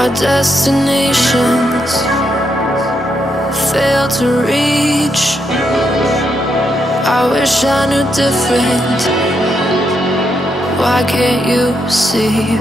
Our destinations fail to reach. I wish I knew different. Why can't you see?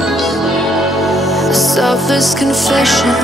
A selfless confession,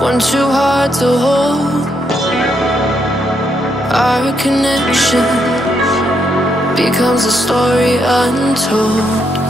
one too hard to hold. Our connection becomes a story untold.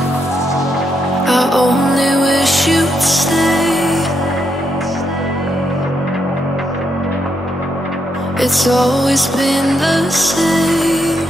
It's always been the same.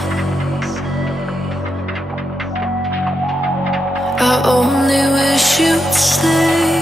I only wish you'd stay.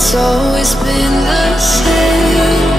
It's always been the same.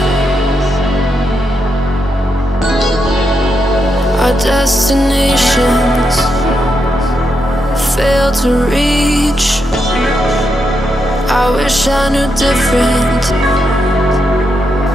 Our destinations fail to reach. I wish I knew different.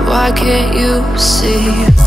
Why can't you see?